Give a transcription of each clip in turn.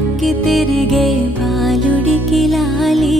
తక్కి తిరిగే బాలుడికి లాలి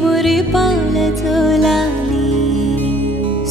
మురిపాల చోలాలి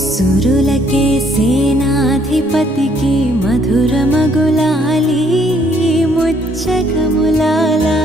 సురులకే సేనాధిపతికి మధుర మగులాలి ముచ్చకములాలా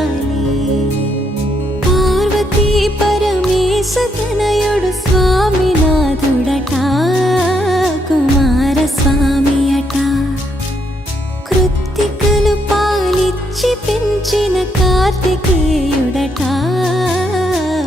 కార్తికేయుడట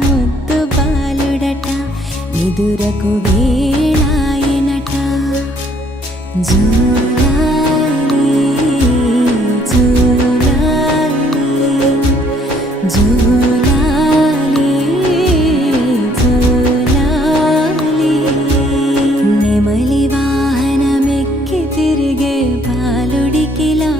ముద్దు బాలుడట ఎదురకు వే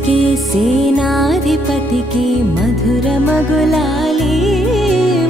वीरुडिके सेनाधिपतिके मधुरमगुलाले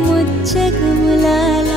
मुच्चगुलालाले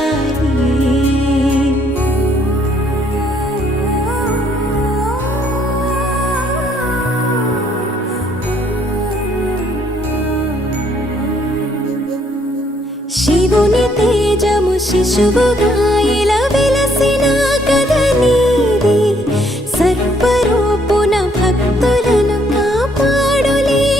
शिवुनि तेजमु शिशुभुगायिला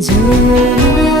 Zoom.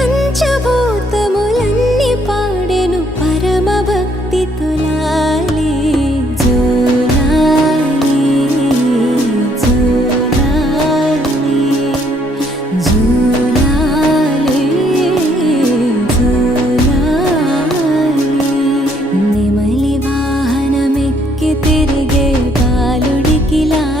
நிலா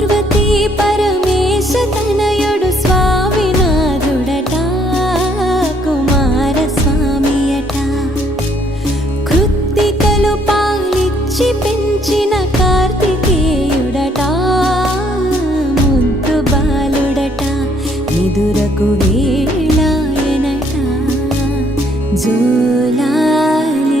झुलाली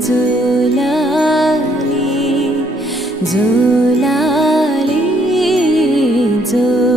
झुलाली झुलाली झुला